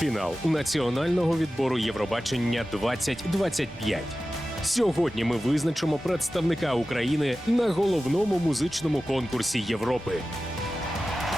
Фінал національного відбору Євробачення 2025. Сьогодні ми визначимо представника України на головному музичному конкурсі Європи.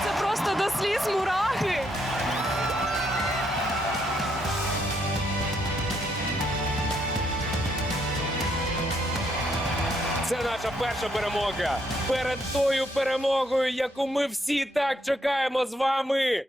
Це просто до сліз мурахи. Це наша перша перемога. Перед тою перемогою, яку ми всі так чекаємо з вами.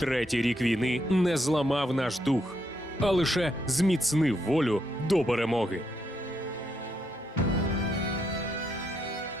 Третій рік війни не зламав наш дух, а лише зміцнив волю до перемоги.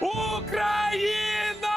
Україна!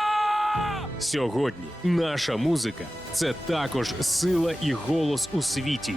Сьогодні наша музика це також сила і голос у світі.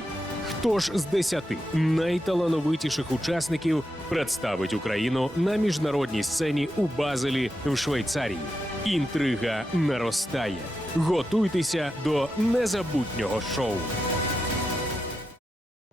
Хто ж з десяти найталановитіших учасників представить Україну на міжнародній сцені у Базелі в Швейцарії? Інтрига наростає. Готуйтеся до незабутнього шоу.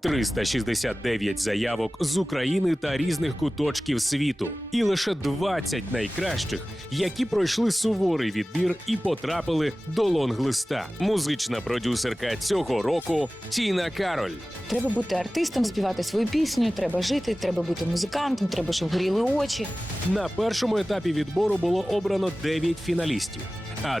369 заявок з України та різних куточків світу, і лише 20 найкращих, які пройшли суворий відбір і потрапили до лонглиста. Музична продюсерка цього року Тіна Кароль. Треба бути артистом, співати свою пісню, треба жити, треба бути музикантом, треба, щоб горіли очі. На першому етапі відбору було обрано 9 фіналістів, а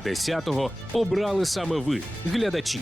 10-го обрали саме ви, глядачі.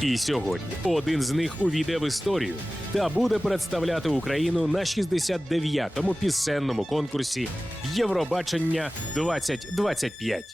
І сьогодні один з них увійде в історію та буде представляти Україну на 69-му пісенному конкурсі Євробачення 2025.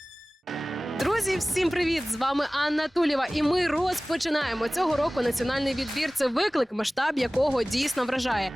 Друзі, всім привіт! З вами Анна Тулєва, і ми розпочинаємо цього року національний відбір. Це виклик, масштаб якого дійсно вражає.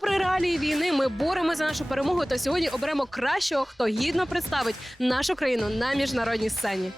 Попри реалії війни, ми боремося за нашу перемогу та сьогодні оберемо кращого, хто гідно представить нашу країну на міжнародній сцені.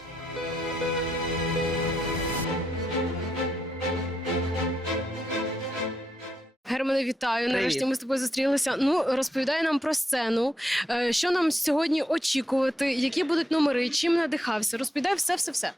Германе, вітаю. Нарешті ми з тобою зустрілися. Ну розповідай нам про сцену. Е, Що нам сьогодні очікувати? Які будуть номери? Чим надихався? Розповідай все, все, все.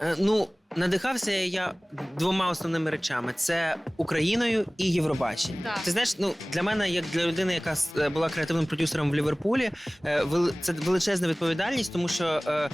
Е, Ну, надихався я двома основними речами: це Україною і Євробаченням. Так. Ти знаєш, ну для мене, як для людини, яка е, була креативним продюсером в Ліверпулі, е, це величезна відповідальність, тому що е,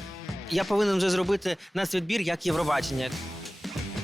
я повинен вже зробити нацвідбір як Євробачення.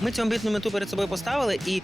Ми цю амбітну мету перед собою поставили і.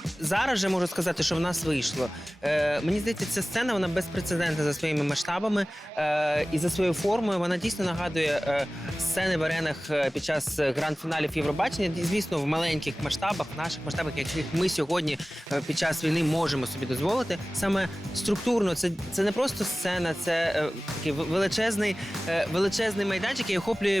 Зараз же можу сказати, що в нас вийшло. Е, мені здається, ця сцена вона безпрецедентна за своїми масштабами е, і за своєю формою. Вона дійсно нагадує е, сцени в аренах е, під час гранд-фіналів Євробачення. Звісно, в маленьких масштабах, в наших масштабах, яких ми сьогодні е, під час війни можемо собі дозволити. Саме структурно, це, це не просто сцена, це е, такий величезний, е, величезний майданчик, який охоплює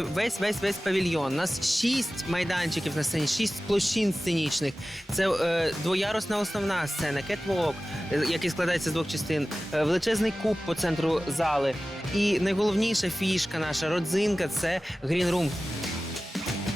весь весь весь павільйон. У нас шість майданчиків на сцені, шість площин сценічних. Це е, двоярусна основна сцена, кетвок, е, який складається з двох частин, е, величезний куб по центру зали. І найголовніша фішка наша родзинка це грінрум.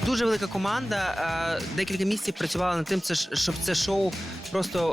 Дуже велика команда. е, Декілька місяців працювала над тим, щоб це шоу просто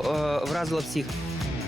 вразило всіх.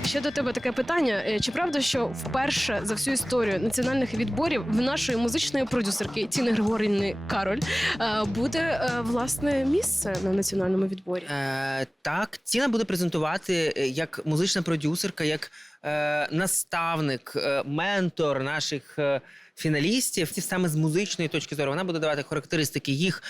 Ще до тебе таке питання: Е, чи правда, що вперше за всю історію національних відборів в нашої музичної продюсерки Тіни Григорівни Кароль е, буде е, власне місце на національному відборі? Е, так, Тіна буде презентувати як музична продюсерка, як е, наставник, е, ментор наших е, фіналістів. Саме з музичної точки зору. Вона буде давати характеристики їх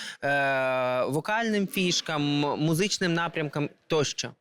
е, вокальним фішкам, музичним напрямкам тощо.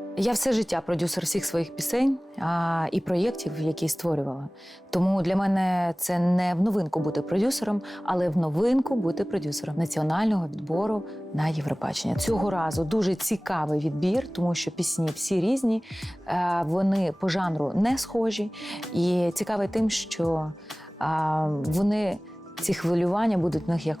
Я все життя продюсер всіх своїх пісень а, і проєктів, які створювала. Тому для мене це не в новинку бути продюсером, але в новинку бути продюсером національного відбору на Євробачення. Цього разу дуже цікавий відбір, тому що пісні всі різні, е, вони по жанру не схожі. І цікавий тим, що а, вони ці хвилювання будуть в них як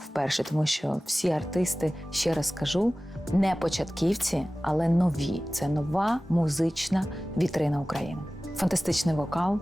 вперше, тому що всі артисти, ще раз скажу, не початківці, але нові. Це нова музична вітрина України. Фантастичний вокал,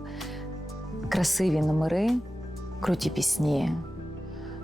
красиві номери, круті пісні,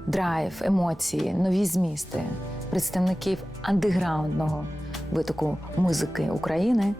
драйв, емоції, нові змісти представників андеграундного витоку музики України,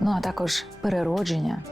ну а також переродження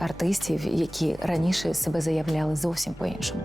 артистів, які раніше себе заявляли зовсім по-іншому.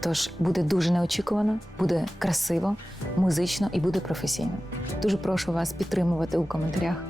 Тож буде дуже неочікувано, буде красиво, музично і буде професійно. Дуже прошу вас підтримувати у коментарях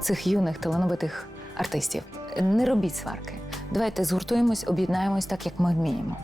цих юних талановитих артистів. Не робіть сварки. Давайте згуртуємось, об'єднаємось так, як ми вміємо,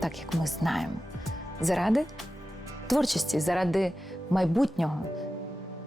так як ми знаємо. Заради творчості, заради майбутнього.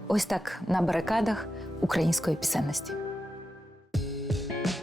Ось так на барикадах української пісенності.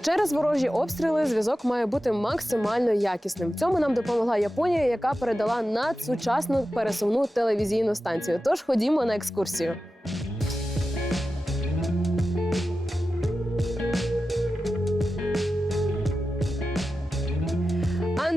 Через ворожі обстріли зв'язок має бути максимально якісним. В цьому нам допомогла Японія, яка передала надсучасну пересувну телевізійну станцію. Тож ходімо на екскурсію.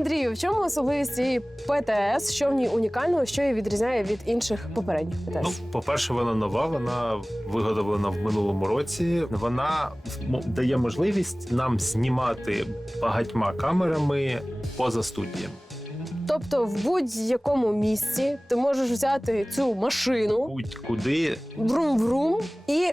Андрію, в чому особливість цієї ПТС? Що в ній унікального, що її відрізняє від інших попередніх ПТС? Ну, по-перше, вона нова, вона виготовлена в минулому році. Вона дає можливість нам знімати багатьма камерами поза студієм. Тобто, в будь-якому місці ти можеш взяти цю машину, Будь-куди врум-врум і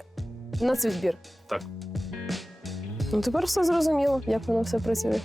на цвітбір. Так. Ну тепер все зрозуміло, як воно все працює.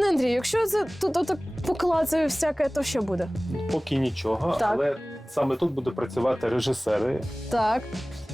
Пане Андрію, якщо це тут отак поклацаю всяке, то що буде? поки нічого, Так. але саме тут будуть працювати режисери. Так.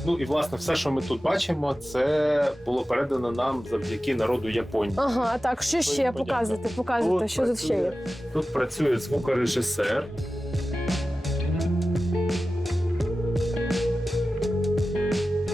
Ну і власне все, що ми тут бачимо, це було передано нам завдяки народу Японії. Ага, так, що ще Подяка. показуйте, показуйте, що тут ще є. Тут працює звукорежисер.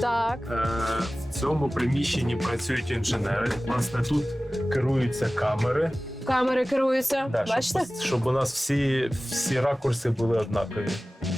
Так. Е, В цьому приміщенні працюють інженери. Власне, тут керуються камери. Камери керуються. Да, Бачите, щоб, щоб у нас всі, всі ракурси були однакові.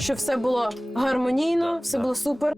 щоб все було гармонійно, все було супер.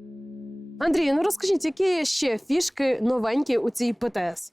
Андрій, ну розкажіть, які ще фішки новенькі у цій ПТС?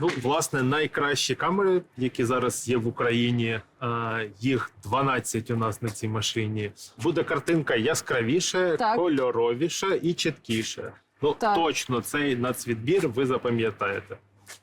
Ну, власне, найкращі камери, які зараз є в Україні, е, їх 12 у нас на цій машині. Буде картинка яскравіше, Так. кольоровіше і чіткіше. Ну, Так. точно цей нацвідбір ви запам'ятаєте.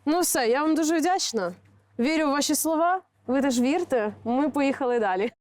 Ну все, я вам дуже вдячна. Вірю в ваші слова. Ви теж вірте. Ми поїхали далі.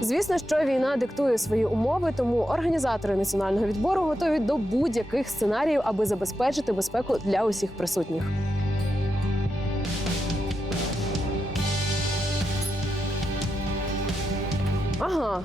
Звісно, що війна диктує свої умови, тому організатори національного відбору готові до будь-яких сценаріїв, аби забезпечити безпеку для усіх присутніх. Ага.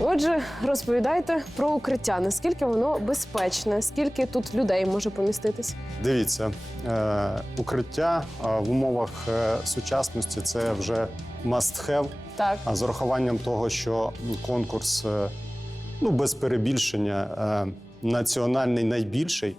Отже, розповідайте про укриття. Наскільки воно безпечне, скільки тут людей може поміститись? Дивіться, е, укриття е, в умовах е, сучасності це вже must have. Так. А з урахуванням того, що конкурс ну без перебільшення національний найбільший,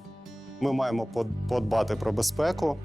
ми маємо подбати про безпеку.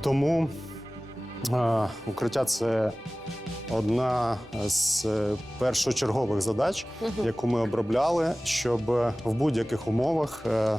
Тому е, укриття це одна з е, першочергових задач, яку ми обробляли, щоб е, в будь-яких умовах е,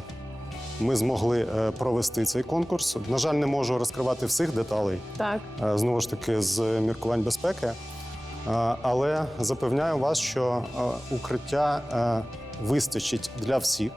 ми змогли провести цей конкурс. На жаль, не можу розкривати всіх деталей, Так. знову ж таки, з міркувань безпеки. Але запевняю вас, що укриття вистачить для всіх.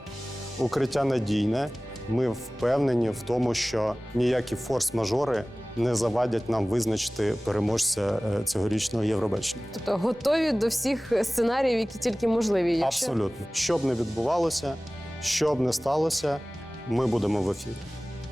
Укриття надійне. Ми впевнені в тому, що ніякі форс-мажори не завадять нам визначити переможця е, цьогорічного Євробачення. Тобто готові до всіх сценаріїв, які тільки можливі. Якщо... Абсолютно. Що б не відбувалося, що б не сталося, ми будемо в ефірі.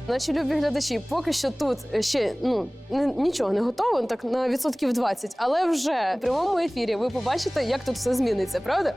Наші любі глядачі, поки що тут ще ну нічого не готово, так на відсотків 20, але вже в прямому ефірі ви побачите, як тут все зміниться, правда?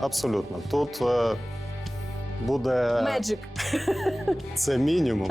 Абсолютно. Тут е, буде Меджик. це мінімум.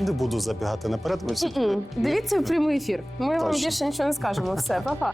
Не буду забігати наперед. Ви всі М-м. Дивіться в прямий ефір. Ми вам Точно. більше нічого не скажемо. Все, па-па.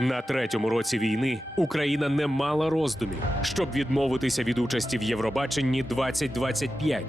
На третьому році війни Україна не мала роздумів, щоб відмовитися від участі в Євробаченні 2025,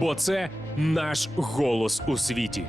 бо це наш голос у світі.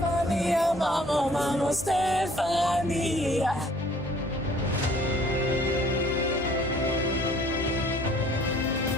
Stefania, mamo, mamo, Stefania.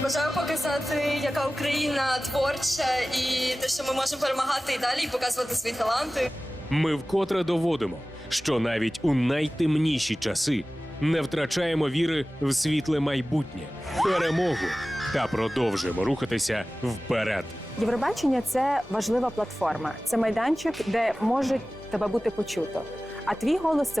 Бажаю показати, яка Україна творча, і те, що ми можемо перемагати і далі, і показувати свої таланти. Ми вкотре доводимо, що навіть у найтемніші часи не втрачаємо віри в світле майбутнє, перемогу та продовжуємо рухатися вперед. Євробачення це важлива платформа. Це майданчик, де може тебе бути почуто. А твій голос це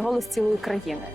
голос цілої країни.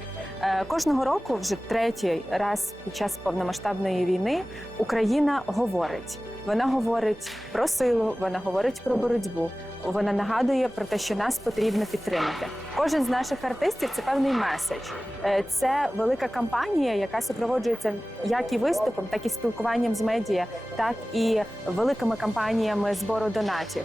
Е, Кожного року, вже третій раз під час повномасштабної війни, Україна говорить. Вона говорить про силу, вона говорить про боротьбу. вона нагадує про те, що нас потрібно підтримати. Кожен з наших артистів це певний меседж. Е, Це велика кампанія, яка супроводжується як і виступом, так і спілкуванням з медіа, так і великими кампаніями збору донатів.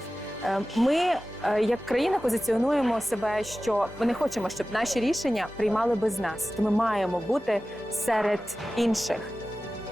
Е, Ми, е, як країна, позиціонуємо себе, що ми не хочемо, щоб наші рішення приймали без нас. Ми маємо бути серед інших.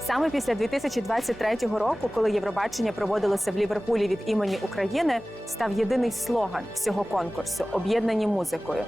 Саме після 2023 року, коли Євробачення проводилося в Ліверпулі від імені України, став єдиний слоган всього конкурсу об'єднані музикою.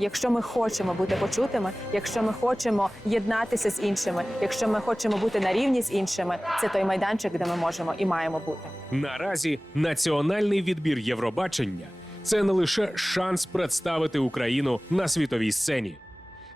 Якщо ми хочемо бути почутими, якщо ми хочемо єднатися з іншими, якщо ми хочемо бути на рівні з іншими, це той майданчик, де ми можемо і маємо бути. Наразі національний відбір Євробачення це не лише шанс представити Україну на світовій сцені.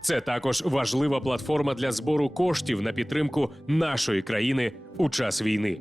Це також важлива платформа для збору коштів на підтримку нашої країни у час війни.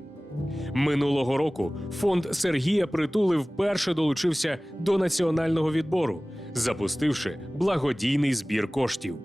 Минулого року фонд Сергія Притули вперше долучився до національного відбору, запустивши благодійний збір коштів.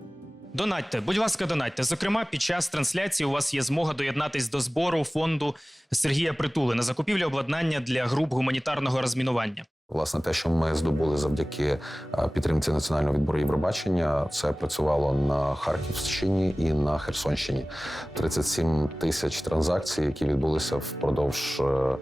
Донатьте, будь ласка, донатьте. Зокрема, під час трансляції у вас є змога доєднатись до збору фонду Сергія Притули на закупівлю обладнання для груп гуманітарного розмінування. Власне, те, що ми здобули завдяки е, підтримці національного відбору Євробачення, це працювало на Харківщині і на Херсонщині. 37 тисяч транзакцій, які відбулися впродовж е,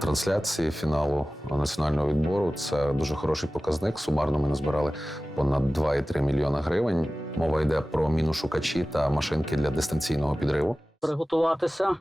трансляції фіналу національного відбору. Це дуже хороший показник. Сумарно ми назбирали понад 2,3 мільйона гривень. Мова йде про мінушукачі та машинки для дистанційного підриву. приготуватися.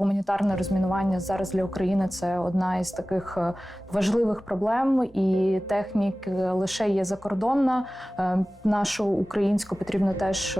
Гуманітарне розмінування зараз для України це одна із таких е, важливих проблем, і технік е, лише є закордонна. Е, Нашу українську потрібно теж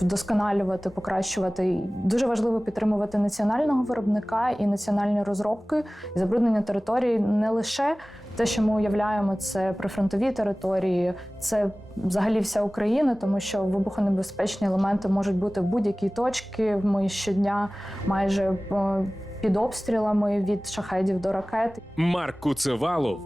вдосконалювати, покращувати. Дуже важливо підтримувати національного виробника і національні розробки. І забруднення території не лише те, що ми уявляємо, це прифронтові території, це взагалі вся Україна, тому що вибухонебезпечні елементи можуть бути в будь-якій точці. Ми щодня майже е, під обстрілами від шахедів до ракет. Марк Куцевалов,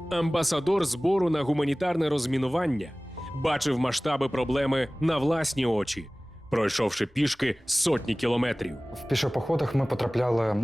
амбасадор збору на гуманітарне розмінування, бачив масштаби проблеми на власні очі, пройшовши пішки сотні кілометрів. В пішопоходах ми потрапляли е,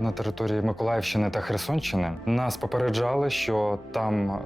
на території Миколаївщини та Херсонщини. Нас попереджали, що там е,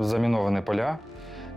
заміновані поля.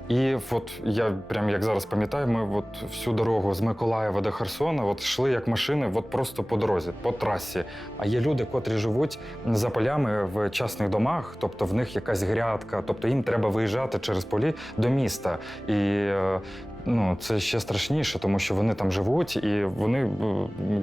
І от я прям як зараз пам'ятаю, ми от всю дорогу з Миколаєва до Херсона от йшли як машини, от просто по дорозі, по трасі. А є люди, котрі живуть за полями в частних домах, тобто в них якась грядка, тобто їм треба виїжджати через полі до міста. І е, ну це ще страшніше, тому що вони там живуть і вони, е,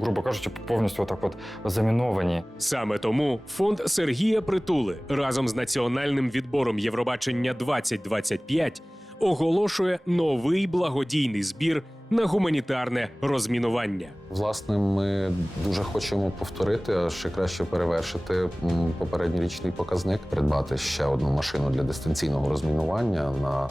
грубо кажучи, повністю отак от заміновані. Саме тому фонд Сергія Притули разом з національним відбором Євробачення 2025 оголошує новий благодійний збір на гуманітарне розмінування. Власне, ми дуже хочемо повторити, а ще краще перевершити м, попередній річний показник, придбати ще одну машину для дистанційного розмінування на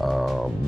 е,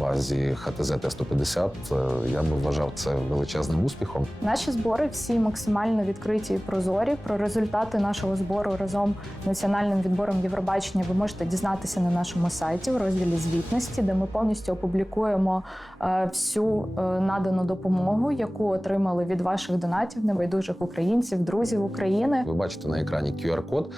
базі ХТЗ Т-150. Е, Я би вважав це величезним успіхом. Наші збори всі максимально відкриті і прозорі. Про результати нашого збору разом з національним відбором Євробачення ви можете дізнатися на нашому сайті в розділі звітності, де ми повністю опублікуємо е, всю надану допомогу, яку отримали від ваших донатів, небайдужих українців, друзів України. Ви бачите на екрані QR-код.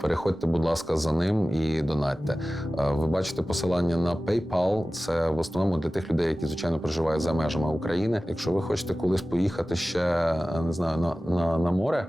Переходьте, будь ласка, за ним і донатьте. Е, Ви бачите посилання на PayPal. Це в основному для тих людей, які звичайно проживають за межами України. Якщо ви хочете колись поїхати ще е, не знаю на, на, на море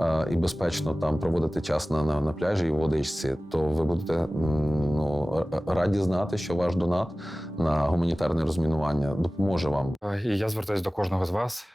е, і безпечно там проводити час на, на, на пляжі і водичці, то ви будете ну раді знати, що ваш донат на гуманітарне розмінування допоможе вам. І я звертаюся до кожного з вас: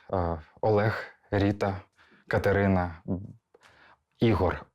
Олег, Ріта, Катерина, Ігор,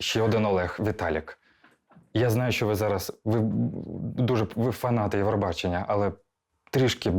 ще один Олег, Віталік. Я знаю, що ви зараз ви дуже ви фанати Євробачення, але трішки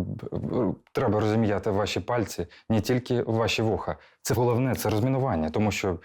треба розуміти ваші пальці, не тільки ваші вуха. Це головне це розмінування, тому що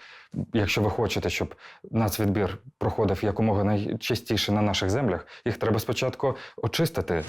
якщо ви хочете, щоб нацвідбір проходив якомога найчастіше на наших землях, їх треба спочатку очистити.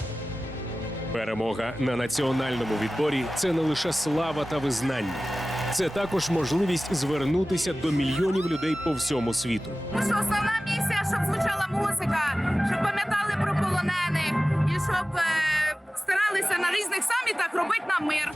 Перемога на національному відборі це не лише слава та визнання, це також можливість звернутися до мільйонів людей по всьому світу. Що основна місія, щоб звучала музика, щоб пам'ятали про полонених і щоб е, старалися на різних самітах робить нам мир.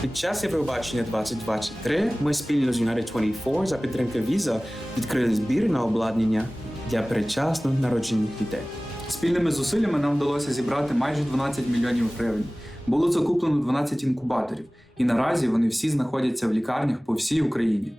Під час Євробачення 2023 ми спільно з United 24 за підтримки Visa відкрили збір на обладнання для передчасно народжених дітей. Спільними зусиллями нам вдалося зібрати майже 12 мільйонів гривень. Було закуплено 12 інкубаторів, і наразі вони всі знаходяться в лікарнях по всій Україні.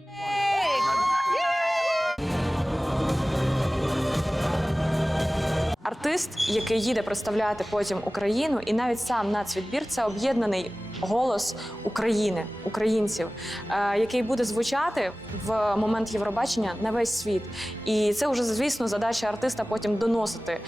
Артист, який їде представляти потім Україну, і навіть сам нацвідбір це об'єднаний голос України, українців, е, який буде звучати в момент Євробачення на весь світ. І це вже звісно задача артиста потім доносити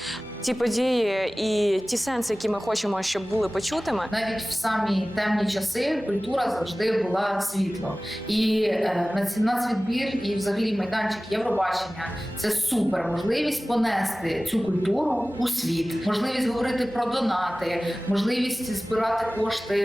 ті події і ті сенси, які ми хочемо, щоб були почутими. Навіть в самі темні часи культура завжди була світло. І е, нацвідбір і взагалі майданчик Євробачення це супер можливість понести цю культуру у світ, можливість говорити про донати, можливість збирати кошти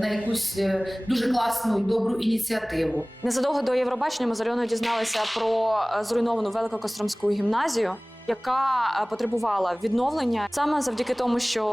на якусь е, дуже класну і добру ініціативу. Незадовго до Євробачення ми з Альоною дізналися про е, зруйновану Великокостромську гімназію. Яка е, потребувала відновлення саме завдяки тому, що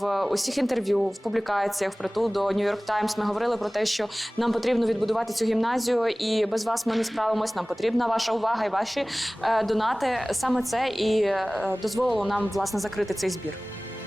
в усіх інтерв'ю, в публікаціях, впритул до New York Times ми говорили про те, що нам потрібно відбудувати цю гімназію, і без вас ми не справимось. Нам потрібна ваша увага і ваші е, донати. Саме це і е, дозволило нам власне закрити цей збір.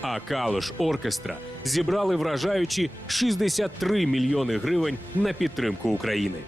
А Калош Оркестра зібрали вражаючі 63 мільйони гривень на підтримку України.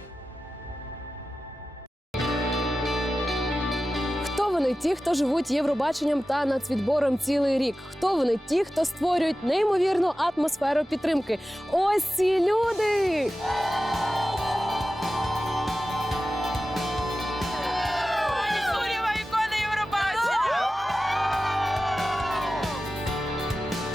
Вони ті, хто живуть Євробаченням та нацвідбором цілий рік? Хто вони ті, хто створюють неймовірну атмосферу підтримки? Ось ці люди!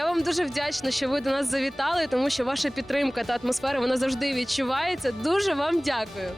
Я вам дуже вдячна, що ви до нас завітали, тому що ваша підтримка та атмосфера вона завжди відчувається. Дуже вам дякую.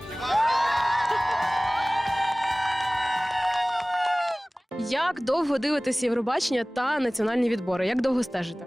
Як довго дивитесь Євробачення та національні відбори? Як довго стежите?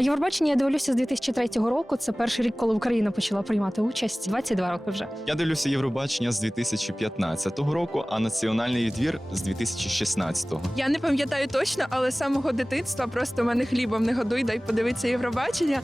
Євробачення я дивлюся з 2003 року. Це перший рік, коли Україна почала приймати участь. 22 роки вже. Я дивлюся Євробачення з 2015 року, а національний відвір з 2016-го. Я не пам'ятаю точно, але з самого дитинства просто мене хлібом не годуй, дай подивитися Євробачення.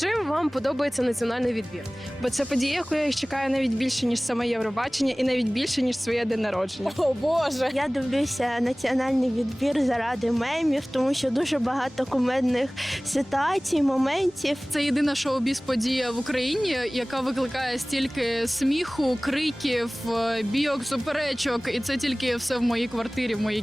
Чим вам подобається національний відбір? Бо це подія, яку я чекаю навіть більше ніж саме Євробачення, і навіть більше ніж своє день народження. О Боже! Я дивлюся національний відбір заради мемів, тому що дуже багато кумедних ситуацій, моментів. Це єдина шоу-біз подія в Україні, яка викликає стільки сміху, криків, е, бійок, суперечок, і це тільки все в моїй квартирі, в моїй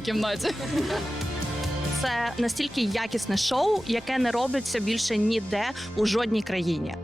кімнаті. Це настільки якісне шоу, яке не робиться більше ніде у жодній країні.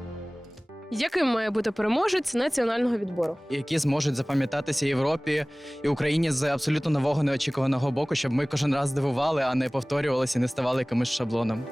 Яким має бути переможець національного відбору? які зможуть запам'ятатися Європі і Україні з абсолютно нового неочікуваного боку, щоб ми кожен раз здивували, а не повторювалися і не ставали якимось шаблоном.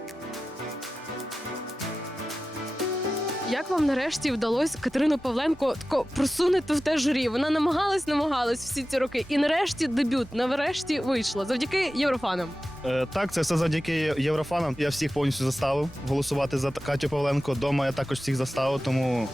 Як вам нарешті вдалося Катерину Павленко тако просунути в те журі? Вона намагалась, намагалась всі ці роки, і нарешті дебют, нарешті вийшло завдяки єврофанам. Е, Так, це все завдяки єврофанам. Я всіх повністю заставив голосувати за Катю Павленко. Дома я також всіх заставив, тому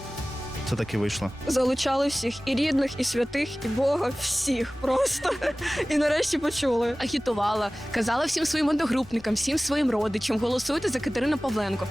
це таки вийшло. Залучали всіх і рідних, і святих, і Бога, всіх просто. І нарешті почули. агітувала, казала всім своїм одногрупникам, всім своїм родичам, голосуйте за Катерину Павленко.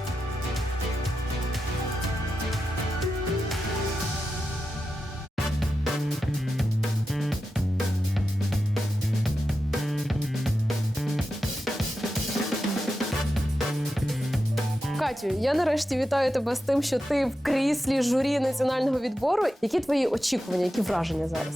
Катю, я нарешті вітаю тебе з тим, що ти в кріслі журі національного відбору. Які твої очікування, які враження зараз?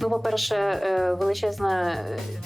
Ну, по-перше, е, величезна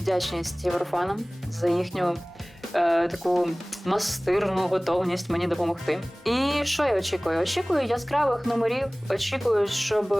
вдячність єврофанам за їхню е, таку настирну готовність мені допомогти. І що я очікую? Очікую яскравих номерів, очікую, щоб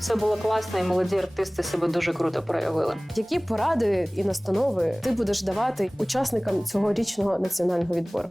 все було класно, і молоді артисти себе дуже круто проявили. Які поради і настанови ти будеш давати учасникам цьогорічного національного відбору?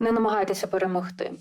Не намагайтеся перемогти.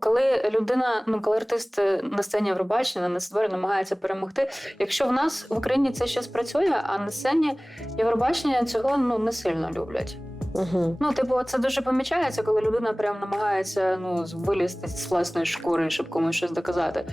Коли людина, ну коли артист на сцені Євробачення на себе намагається перемогти, якщо в нас в Україні це ще спрацює, а на сцені Євробачення цього ну не сильно люблять. Угу. Ну, типу, це дуже помічається, коли людина прям намагається ну, вилізти з власної шкури, щоб комусь щось доказати.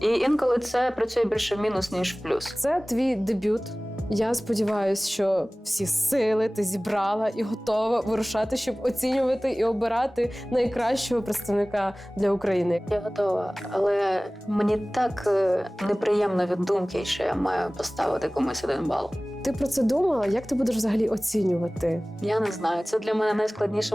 І інколи це працює більше в мінус, ніж в плюс. Це твій дебют. Я сподіваюся, що всі сили ти зібрала і готова вирушати, щоб оцінювати і обирати найкращого представника для України. Я готова, але мені так е, неприємно від думки, що я маю поставити комусь один бал. Ти про це думала? Як ти будеш взагалі оцінювати? Я не знаю. Це для мене найскладніший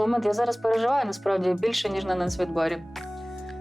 момент. Я зараз переживаю насправді більше, ніж на нацвідборі.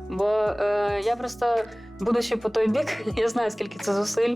Бо е, я просто, будучи по той бік, я знаю, скільки це зусиль,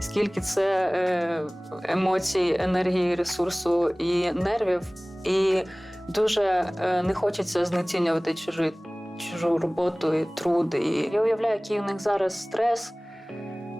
скільки це е, емоцій, енергії, ресурсу і нервів. І дуже е, не хочеться знецінювати чужі, чужу роботу і труд. І я уявляю, який у них зараз стрес.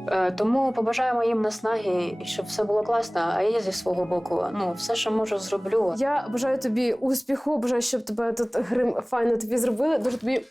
Е, Тому побажаємо їм наснаги, щоб все було класно. А я зі свого боку, ну все, що можу, зроблю. Я бажаю тобі успіху, бажаю, щоб тебе тут грим файно тобі зробили. Дуже тобі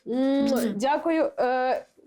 дякую.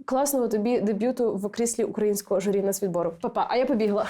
Класного тобі дебюту в кріслі українського журі на свідбору. Папа, а я побігла.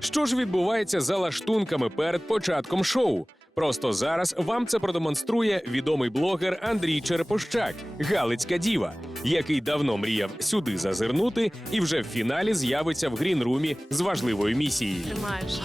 Що ж відбувається за лаштунками перед початком шоу? Просто зараз вам це продемонструє відомий блогер Андрій Черепощак, Галицька діва, який давно мріяв сюди зазирнути і вже в фіналі з'явиться в грінрумі з важливою місією. Тримаєш.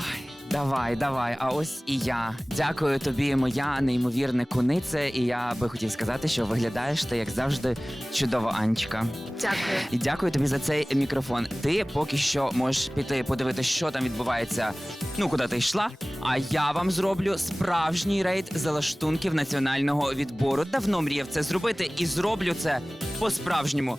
Давай, давай. А ось і я. Дякую тобі, моя неймовірна куниця. І я би хотів сказати, що виглядаєш ти, як завжди, чудова Анечка. Дякую. І дякую тобі за цей мікрофон. Ти поки що можеш піти подивитися, що там відбувається. Ну, куди ти йшла. А я вам зроблю справжній рейд залаштунків національного відбору. Давно мріяв це зробити і зроблю це по-справжньому.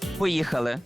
Поїхали.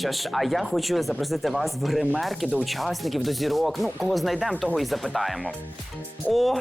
Що ж, а я хочу запросити вас в гримерки до учасників, до зірок. Ну, кого знайдемо, того і запитаємо. О!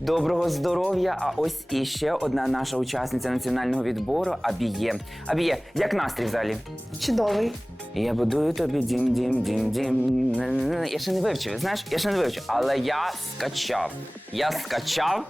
Доброго здоров'я! А ось і ще одна наша учасниця національного відбору Абіє. Абіє, як настрій взагалі? Чудовий. Я будую тобі дім, дім, дім, дім. Я ще не вивчив, знаєш, я ще не вивчив, але я скачав. Я скачав,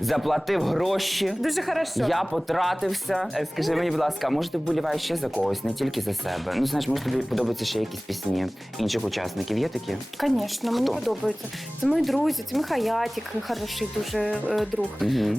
заплатив гроші. Дуже хорошо. Я потратився. Е, Скажи мені, будь ласка, може ти вболіваєш ще за когось, не тільки за себе. Ну, знаєш, може тобі подобаються ще якісь пісні інших учасників. Є такі? Звісно, мені Хто? подобається. Це мої друзі, це Михаятік, хороший дуже е, друг.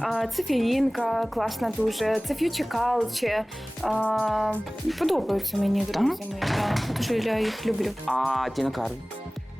А, це Фіїнка, класна дуже. Це Ф'ючі Калче. А, подобаються мені друзі мої. Да. Дуже я їх люблю. А Тіна Кароль?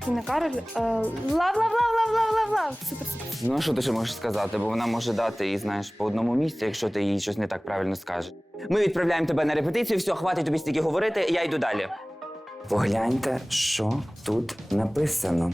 Тіна Кароль. е, Лав, лав, лав, лав, лав, лав, лав. Супер, супер. Ну, а що ти ще можеш сказати? Бо вона може дати і знаєш по одному місці, якщо ти їй щось не так правильно скажеш. Ми відправляємо тебе на репетицію, все, хватить тобі стільки говорити, я йду далі. Погляньте, що тут написано.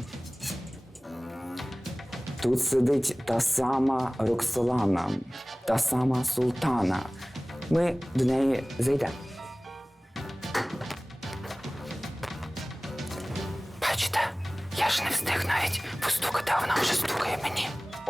Тут сидить та сама Роксолана, та сама Султана. Ми до неї зайдемо.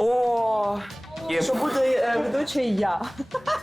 Мені. і... Що буде ведуча і я.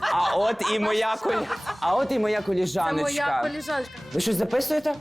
А от і моя колі... А от і моя коліжаночка. коліжанка. Ви щось записуєте?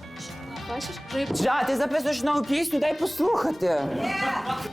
Бачиш, рибку. Джа, ти записуєш нову пісню, дай послухати.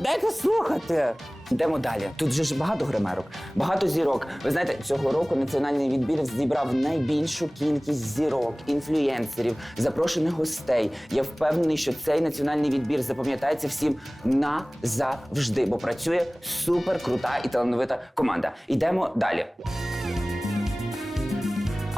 Дай послухати. Йдемо далі. Тут же ж багато гримерок, багато зірок. Ви знаєте, цього року національний відбір зібрав найбільшу кількість зірок, інфлюєнсерів, запрошених гостей. Я впевнений, що цей національний відбір запам'ятається всім назавжди, бо працює супер крута і талановита команда. Йдемо далі.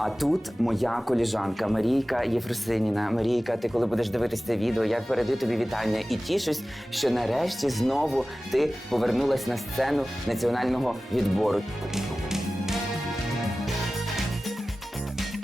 А тут моя коліжанка Марійка Єфросиніна. Марійка, ти коли будеш дивитися це відео, я передаю тобі вітання і тішусь, що нарешті знову ти повернулась на сцену національного відбору.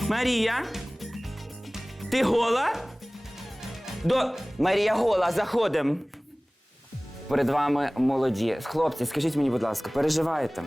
Марія, ти гола? До Марія гола, заходимо. Перед вами молоді. Хлопці, скажіть мені, будь ласка, переживаєте?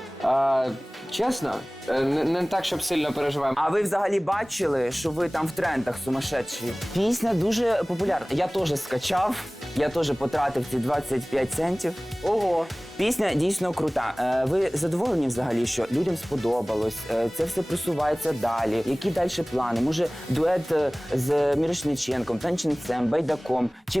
А, чесно, е, не, не так, щоб сильно переживаємо. А ви взагалі бачили, що ви там в трендах сумасшедші? Пісня дуже популярна. Я теж скачав. Я теж потратив ці 25 центів. Ого. Пісня дійсно крута. Е, Ви задоволені взагалі, що людям сподобалось? Е, Це все просувається далі. Які далі плани? Може, дует е, з Мірошниченком, танченцем, байдаком чи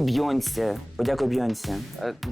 Бйонсі? Подякуй Бйонсі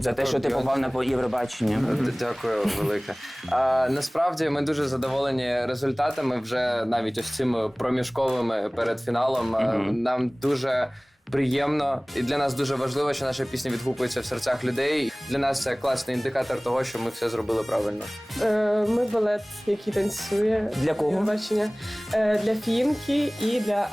за те, що ти попав на по- Євробачення. Дякую велике. А, насправді ми дуже задоволені результатами. Вже навіть ось цими проміжковими перед фіналом. Нам дуже. Приємно і для нас дуже важливо, що наша пісня відгукується в серцях людей. Для нас це класний індикатор того, що ми все зробили правильно. Е, Ми балет, який танцює. Для кого? Бачення. Для фінки і для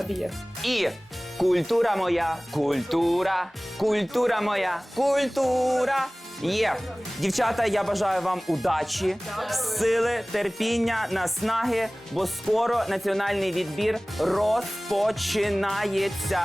Абіє. І культура моя, культура, культура моя, культура. Є. Дівчата, я бажаю вам удачі, сили, терпіння, наснаги, бо скоро національний відбір розпочинається.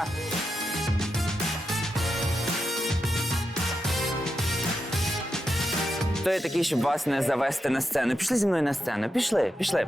Хто я такий, щоб вас не завести на сцену? Пішли зі мною на сцену. Пішли, пішли.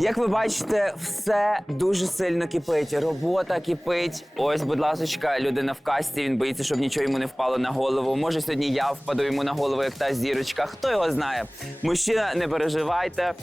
Як ви бачите, все дуже сильно кипить. Робота кипить. Ось, будь ласочка, людина в касті. Він боїться, щоб нічого йому не впало на голову. Може, сьогодні я впаду йому на голову, як та зірочка. Хто його знає? Мужчина, не переживайте.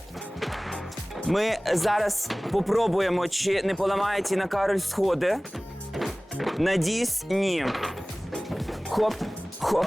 Ми зараз попробуємо, чи не поламає Тіна Кароль сходи. Надіюсь, ні. Хоп, хоп.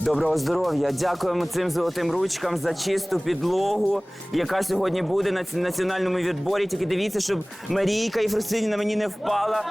Доброго здоров'я! Дякуємо цим золотим ручкам за чисту підлогу, яка сьогодні буде на ці- національному відборі. Тільки дивіться, щоб Марійка і на мені не впала.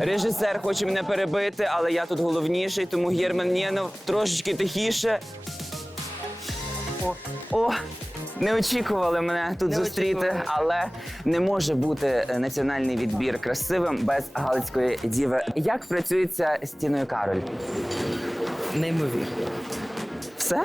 Режисер хоче мене перебити, але я тут головніший, тому Герман Нєнов трошечки тихіше. О, о, не очікували мене тут зустріти, але не може бути е, національний відбір красивим без галицької діви. Як працюється з Тіною Кароль? Неймовірно. Все?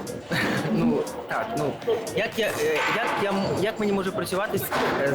Ну так, ну як я, е, як я м- як мені може працювати з,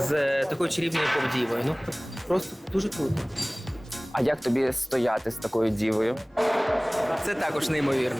з е, такою чарівною повдівою? Ну просто дуже круто. А як тобі стояти з такою дівою? Це також неймовірно.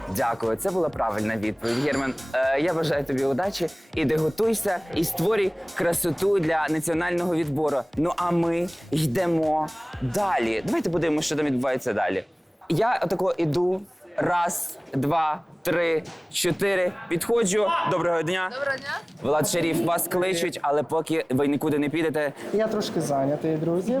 Дякую, це була правильна відповідь. Герман, е, я бажаю тобі удачі. Іди готуйся і створюй красоту для національного відбору. Ну а ми йдемо далі. Давайте подивимося, що там відбувається далі. Я отако іду. Раз, два, три, чотири. Підходжу. Доброго дня. Доброго дня. Влад Шеріф, вас кличуть, але поки ви нікуди не підете. Я трошки зайнятий, друзі.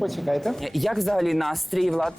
Почекайте. Як взагалі настрій, Влад?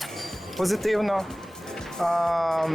Позитивно. А,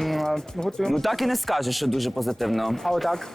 готуємо. Ну так і не скажеш, що дуже позитивно. А отак.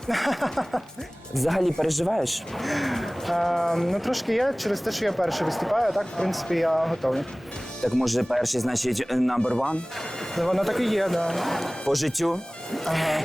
Взагалі переживаєш? А, ну трошки є через те, що я перший виступаю, а так, в принципі, я готовий. Так може перший, значить, number one? Воно так і є, да. По життю.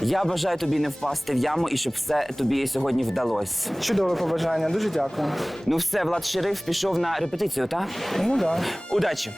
Я бажаю тобі не впасти в яму і щоб все тобі сьогодні вдалося. Чудове побажання, дуже дякую. Ну все, Влад Шериф пішов на репетицію, так? Ну так. Удачі!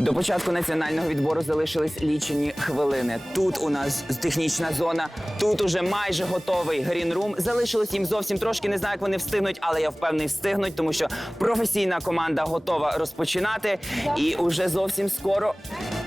До початку національного відбору залишились лічені хвилини. Тут у нас технічна зона, тут уже майже готовий грінрум. Залишилось їм зовсім трошки. Не знаю, як вони встигнуть, але я впевнений, встигнуть, тому що професійна команда готова розпочинати. І уже зовсім скоро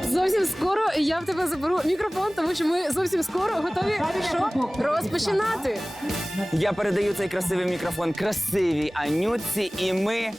Зовсім скоро я в тебе заберу мікрофон, тому що ми зовсім скоро готові що? розпочинати. я передаю цей красивий мікрофон красивій Анютці, і ми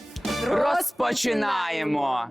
розпочинаємо.